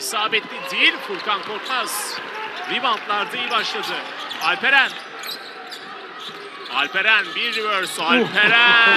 isabetli değil. Furkan Korkmaz. Reboundlarda iyi başladı. Alperen. Alperen bir reverse. Alperen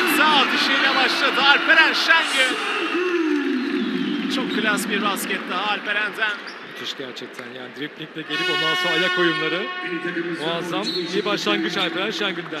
imza atışıyla başladı. Alperen Şengün. Çok klas bir basket daha Alperen'den. Müthiş gerçekten yani driplingle gelip ondan sonra ayak oyunları muazzam bir başlangıç Alperen Şengün'den.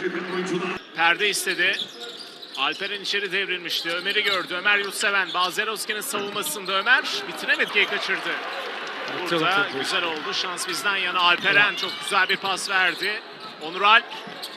Perde istedi. Alperen içeri devrilmişti. Ömer'i gördü. Ömer Yurtseven. Bazerovski'nin savunmasında Ömer bitiremedi kaçırdı. Burada güzel oldu. Şans bizden yana. Alperen çok güzel bir pas verdi. Onur Alp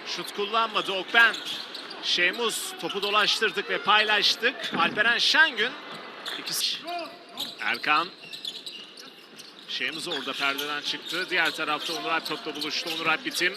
şut kullanmadı. Okben. Şemus topu dolaştırdık ve paylaştık. Alperen Şengün. İkisi. Erkan. Şemus orada perdeden çıktı. Diğer tarafta Onur Alp topla buluştu. Onur Alp bitim.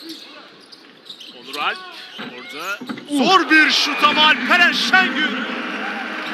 Onur Alp orada. Zor bir şut ama Alperen Şengün.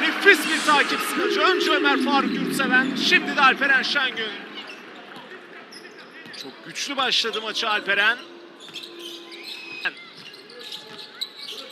Nefis bir takip sınırcı. Önce Ömer Faruk Yurtseven, şimdi de Alperen Şengün. Çok güçlü başladı maçı Alperen.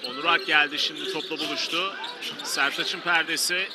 Onur Alp geldi şimdi topla buluştu. Sertaç'ın perdesi.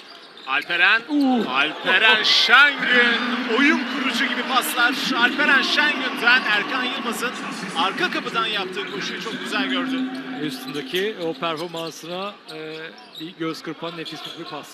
Alperen, Alperen Şengün. Oyun kurucu gibi paslar. Alperen Şengün'den Erkan Yılmaz'ın arka kapıdan yaptığı koşuyu çok güzel gördü. Üstündeki o performansına e, bir göz kırpan nefis bir pas.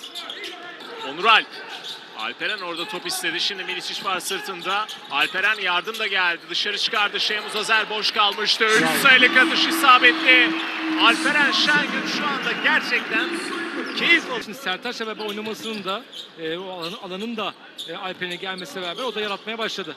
Onur Alp. Alperen orada top istedi. Şimdi Milicic var sırtında. Alperen yardım da geldi. Dışarı çıkardı. Şeymuz Özer boş kalmıştı. Üç sayılık atış isabetli. Alperen Şengün şu anda gerçekten keyif olsun. Şimdi beraber oynamasının da e, o alanın, alanın da e, Alperen'e gelmesiyle beraber o da yaratmaya başladı.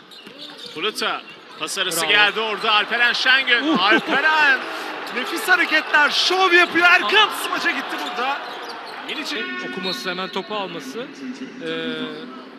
Fluta. Pas arası Bravo. geldi orada. Alperen Şengün. Uh. Alperen. Nefis hareketler. Şov yapıyor. Erkan smaça gitti burada. Milicic. Okuması hemen topu alması e,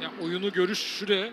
ya oyunu görüşü de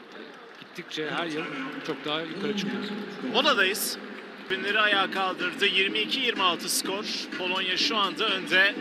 gittikçe her yıl çok daha yukarı çıkıyor. Moladayız. Günleri ayağa kaldırdı. 22-26 skor. Polonya şu anda önde.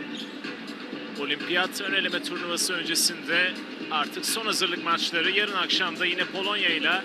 Olimpiyat ön eleme turnuvası öncesinde artık son hazırlık maçları. Yarın akşam da yine Polonya ile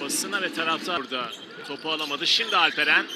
basına ve taraftar burada topu alamadı. Şimdi Alperen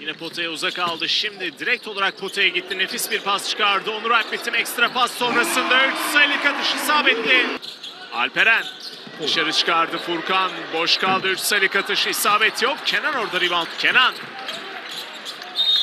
yine potaya uzak aldı. Şimdi direkt olarak potaya gitti. Nefis bir pas çıkardı. Onur Alp bitim ekstra pas sonrasında 3 sayılık atış isabetli. Alperen dışarı çıkardı Furkan. Boş kaldı 3 sayılık atış isabet yok. Kenan orada rebound. Kenan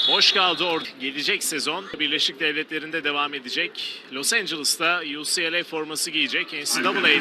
Boş kaldı orada. Gelecek sezon Birleşik Devletleri'nde devam edecek. Los Angeles'ta UCLA forması giyecek. NCAA'de.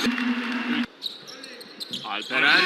Alperen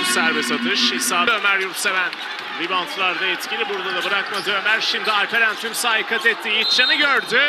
bu serbest atış. İsabet Ömer Yurtseven. Reboundlarda etkili. Burada da bırakmadı Ömer. Şimdi Alperen tüm sahayı kat etti. Yiğitcan'ı gördü.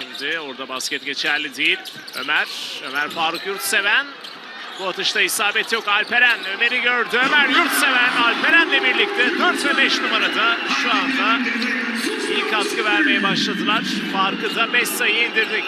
Şimdi orada basket geçerli değil. Ömer. Ömer Faruk Yurtseven. Bu atışta isabet yok. Alperen Ömer'i gördü. Ömer Yurtseven Alperen'le birlikte 4 ve 5 numarada şu anda iyi katkı vermeye başladılar. Farkı da 5 sayı indirdik.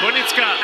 Konitka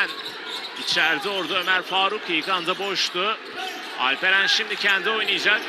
içeride orada Ömer Faruk ilk anda boştu. Alperen şimdi kendi oynayacak.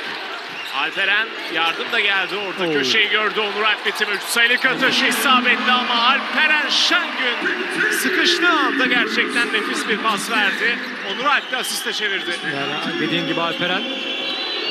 Alperen yardım da geldi orada Oo. köşeyi gördü Onur Alp bitim 3 sayılık atış isabetli ama Alperen Şengün sıkıştığı anda gerçekten nefis bir pas verdi. Onur Alp de asiste çevirdi. Yani dediğin gibi Alperen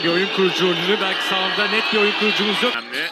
bir oyun kurucu rolünü belki sahada net bir oyun kurucumuz yok. Önemli.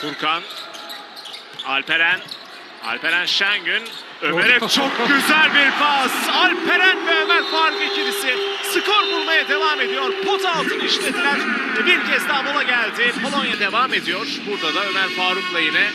Furkan. Alperen. Alperen Şengün. Ömer'e çok güzel bir pas. Alperen ve Ömer Faruk ikilisi skor bulmaya devam ediyor. Pot altını işlediler. Bir kez daha mola geldi. Polonya devam ediyor. Burada da Ömer Faruk'la yine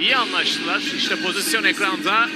iyi anlaştılar. İşte pozisyon ekranda.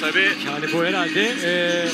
Tabii Yani bu herhalde eee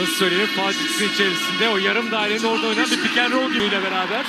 nasıl söyleyeyim Fatih'in içerisinde o yarım dairenin orada oynanan bir pick and roll gibiyle beraber.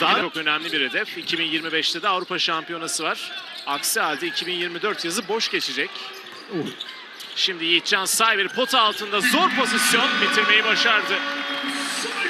Daha çok önemli bir hedef. 2025'te de Avrupa Şampiyonası var. Aksi halde 2024 yazı boş geçecek. Uh, Şimdi Yiğitcan Sayver pota altında zor pozisyon bitirmeyi başardı.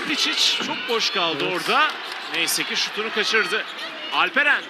Hiç çok boş kaldı Evet. orada. Neyse ki şutunu kaçırdı. Alperen.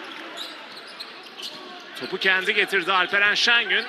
Topu kendi getirdi Alperen Şengün.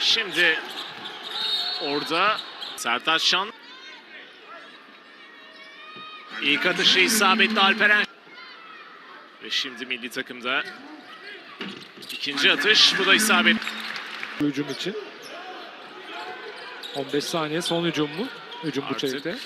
Şimdi orada Sertaç Şan. İlk atışı isabetli Alperen. Ve şimdi milli takımda ikinci atış. Bu da isabet. hücum için. 15 saniye son hücum mu? Hücum bu Artık çeyrekte.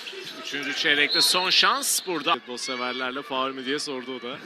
Üçüncü çeyrekte son şans burada. Futbol severlerle faul mü diye sordu o da.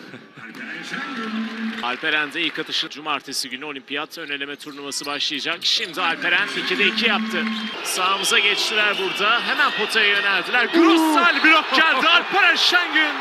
Alperen de ilk atışı cumartesi günü olimpiyat öneleme turnuvası başlayacak. Şimdi Alperen 2'de 2 yaptı. Sağımıza geçtiler burada. Hemen potaya yöneldiler. Grossal blok geldi Alperen Şengün.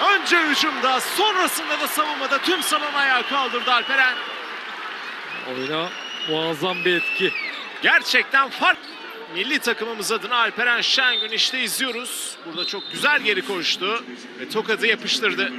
Önce hücumda sonrasında da savunmada tüm salon ayağa kaldırdı Alperen. Oyuna muazzam bir etki. Gerçekten fark. Milli takımımız adına Alperen Şengün işte izliyoruz. Burada çok güzel geri koştu ve tokadı yapıştırdı.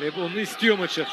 Ve onu istiyor maçı.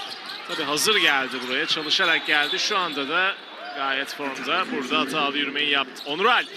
Tabii hazır geldi buraya, çalışarak geldi. Şu anda da gayet formda. Burada hatalı yürümeyi yaptı. Onur Alp.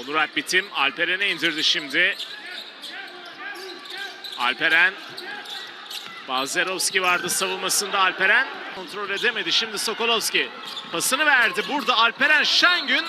Onur Alp bitim. Alperen'e indirdi şimdi. Alperen. Bazerovski vardı savunmasında Alperen. Kontrol edemedi. Şimdi Sokolovski. Pasını verdi. Burada Alperen Şengün.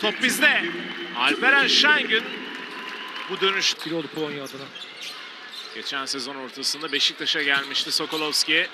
Top bizde. Alperen Şengün. Bu dönüş Kilo oldu Polonya adına. Geçen sezon ortasında Beşiktaş'a gelmişti Sokolovski.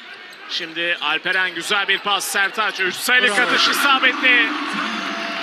Şimdi Alperen güzel bir pas Sertaç. Üç sayılık Bravo. atış isabetli.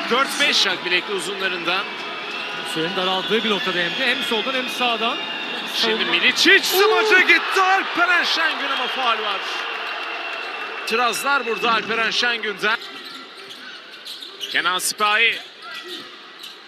4-5 şak bilekli uzunlarından. Sürenin daraldığı bir noktada hem de hem soldan hem sağdan. Şimdi Miličić smaca gitti Alperen Şengün ama faul var. Tirazlar burada Alperen Şengün'den. Kenan Sipahi.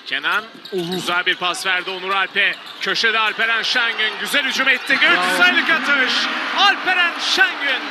Kenan güzel bir pas verdi Onur Alp'e. Köşede Alperen Şengün güzel hücum etti. Güzellik atış. Alperen Şengün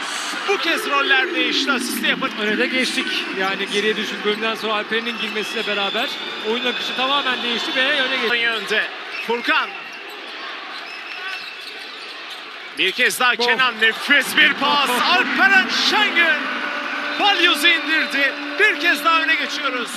bu kez roller değişti. Asisti yapın. Öne de geçtik. Yani geriye düştük bölümden sonra Alperen'in girmesiyle beraber oyun akışı tamamen değişti ve öne geçti. Yönde. Furkan. Bir kez daha Gol. Kenan nefis bir pas. Alperen Şengün. Balyoz'u indirdi. Bir kez daha öne geçiyoruz.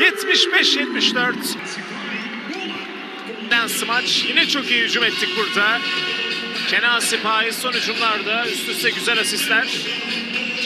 75-74. Dance maç. Yine çok iyi hücum ettik burada. Kenan Sipahi son hücumlarda üst üste güzel asistler.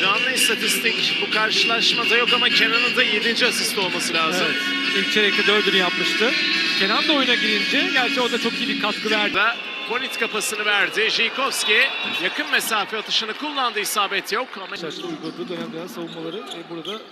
Canlı istatistik bu karşılaşmada yok ama Kenan'ın da 7. asist olması lazım. Evet. İlk çeyrekte dördünü yapmıştı. Kenan da oyuna girince gerçi o da çok iyi bir katkı verdi. da Bonit kapasını verdi. Jikovski yakın mesafe atışını kullandı. isabet yok ama Beşiktaş'ta uyguladığı dönem dönem savunmaları e, burada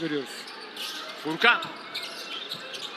görüyoruz. Furkan.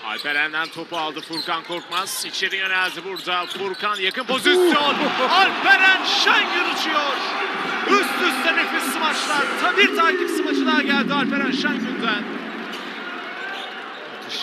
Alperen'den topu aldı Furkan Korkmaz. İçeri yöneldi burada. Furkan yakın pozisyon. Alperen Şengün uçuyor. Üst üste nefis smaçlar. Ta bir takip smaçı daha geldi Alperen Şengün'den. Müthiş.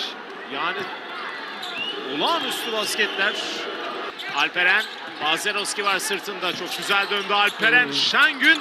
Yani olağanüstü basketler. Alperen, Bazerovski var sırtında. Çok güzel döndü Alperen. Şengün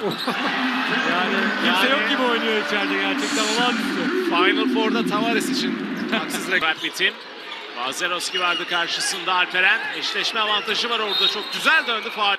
Yani kimse Yani- yok gibi oynuyor içeride gerçekten olağanüstü. Final Four'da Tavares için haksız rekabet bitim. Bazerovski vardı karşısında Alperen. Eşleşme avantajı var orada. Çok güzel döndü faal.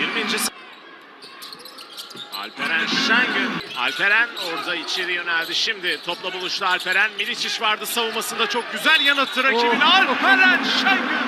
20. Alperen Şengün. Alperen orada içeri yöneldi. Şimdi topla buluştu Alperen. Miličić vardı savunmasında. Çok güzel yanıttı rakibini. Oh. Alperen Şengün.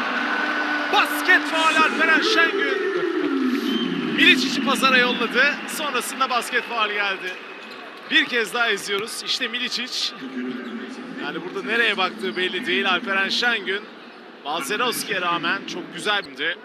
Basket faal Alperen Şengün. Miličić'i pazara yolladı. Sonrasında basket faal geldi. Bir kez daha izliyoruz. İşte Miličić. Yani burada nereye baktığı belli değil. Alperen Şengün. Balzerovski'ye rağmen çok güzel bir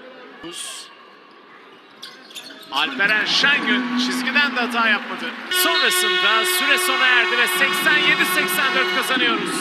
Alperen Şengün çizgiden de hata yapmadı. Sonrasında süre sona erdi ve 87-84 kazanıyoruz.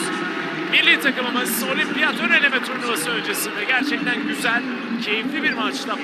Milli takımımız olimpiyat ön eleme turnuvası öncesinde gerçekten güzel, keyifli bir maçta